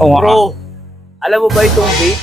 Oo nga. Bro, alam mo ba itong vape?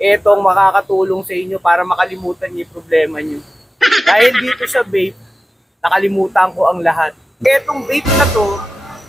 Itong makakatulong sa inyo para makalimutan niyo yung problema niyo. Dahil dito sa vape, nakalimutan ko ang lahat. Itong vape na to,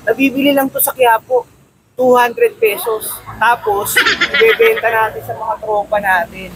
nabibili lang to sa Quiapo. 200 pesos. Tapos, ibebenta natin sa mga tropa natin.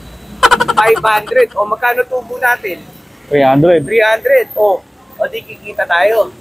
500. O magkano tubo natin? 300. 300. O, o di kikita tayo.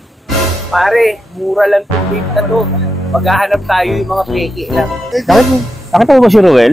Pare, mura lang itong vape na to. Maghahanap tayo yung mga peke lang. Bakit mo? Nakita mo ba si Ruel?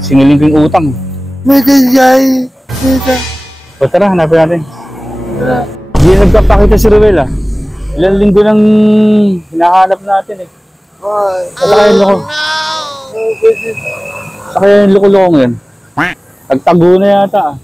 Singiling ko yung utang. May. Dito. O tara, hanapin natin. Hindi nagpapakita si Ruel ah. Ilang linggo nang hinahanap natin eh. Ay. Saka yung loko. Saka yung loko-loko yun. Nagtago na yata ah.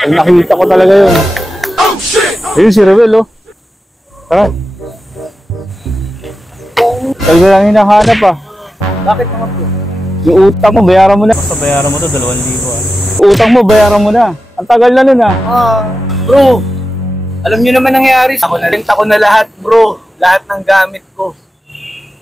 Pag nakita ko talaga yun. Ayun si Ruel oh. Tara. Talaga lang hinahanap ah. Bakit naman po? Yung utang mo, bayaran mo na. Sa bayaran mo to, 2,000 ah. Utang mo, bayaran mo na. Ang tagal na nun ah. Ah, bro, alam niyo naman nangyari. Ako na rin, ako na lahat, bro. Lahat ng gamit ko.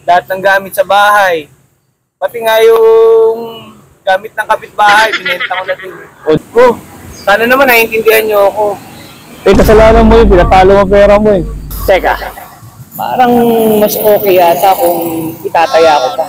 Lahat ng gamit sa bahay. Pati nga yung gamit ng kapitbahay, binenta ko na din. O, Bro, sana naman naiintindihan niyo ako. eh, kasalanan mo yun, pinatalo mo pera mo eh. Teka, parang mas okay yata kung itataya ko pa.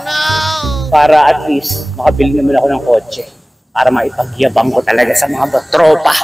Para at least makabili naman ako ng kotse. Para maipagyabang ko talaga sa mga tropa.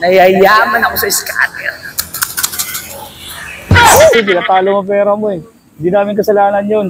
Nayayaman ako sa scatter. Eh, pinatalo mo pera mo eh. Hindi namin kasalanan yun.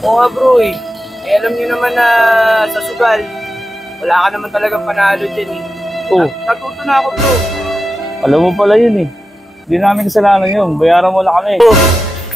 Oo nga bro eh. Eh alam niyo naman na sa sugal, wala ka naman talagang panalo dyan eh. Oh, Natuto na ako bro. alam mo pala yun eh. Hindi namin kasalanan yun. Bayaran mo na kami. Bro,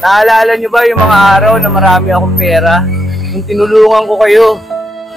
naalala niyo ba yung mga araw na marami akong pera? Yung tinulungan ko kayo.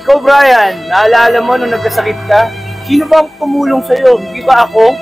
Ikaw Brian, naalala mo nung nagkasakit ka? Sino ba ang tumulong sa'yo? Hindi ba ako?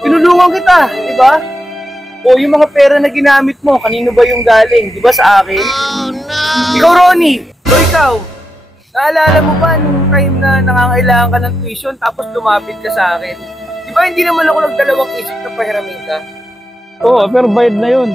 Tinulungan kita, di ba? O yung mga pera na ginamit mo, kanino ba yung galing? Di ba sa akin? Ikaw Ronnie, o ikaw, naalala mo ba nung time na nangangailangan ka ng tuition tapos lumapit ka sa akin? Di ba hindi naman ako nagdalawang isip na pahiramin ka? Oo, pero bayad na yun.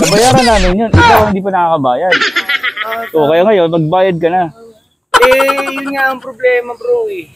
Nabayaran namin yun. Ikaw hindi pa nakakabayad. So, kaya ngayon, magbayad ka na. Eh, yun nga ang problema bro eh.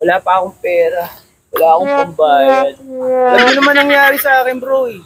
Wala pa akong pera. Wala akong pambayad. Alam mo naman nangyari sa akin bro eh.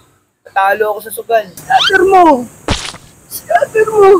Natalo ako sa sugal. Scatter mo! Scatter mo!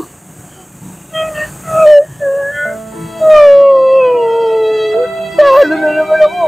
Talo na naman ako.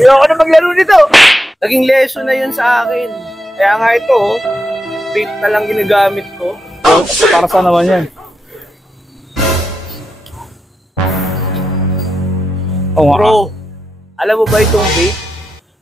Ayoko na maglaro nito. Naging lesson na yun sa akin. Kaya nga ito, oh, vape na lang ginagamit ko. So, para saan naman yan? Nga. Bro, alam mo ba itong vape?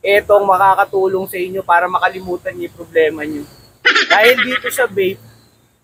Itong makakatulong sa inyo para makalimutan niyo yung problema niyo. Dahil dito sa vape,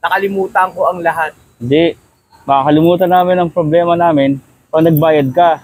nakalimutan ko ang lahat. Hindi. Makakalimutan namin ang problema namin pag nagbayad ka.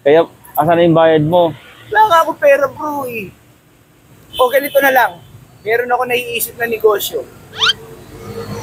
Kaya, asan na yung bayad mo? Wala nga ako pera bro eh. O ganito na lang, meron ako naiisip na negosyo.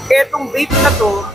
Etong vape na to,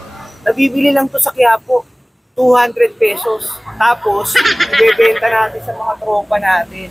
nabibili lang to sa Quiapo. 200 pesos. Tapos, ibebenta natin sa mga tropa natin.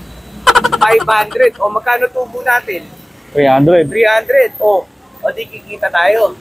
500. O magkano tubo natin? 300. 300. O, o di kikita tayo.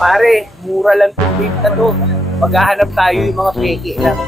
Pare, mura lang itong vape na to. Maghahanap tayo yung mga peke lang.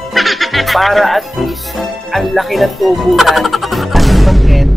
Para at least, ang laki ng tubo natin. ating content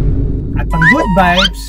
at pang good vibes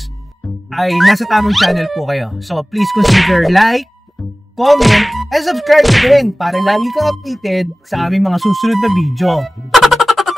ay nasa tamang channel po kayo. So please consider like, comment, and subscribe din para lagi kang updated sa aming mga susunod na video.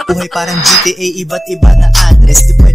Buhay parang GTA, iba't iba na address Di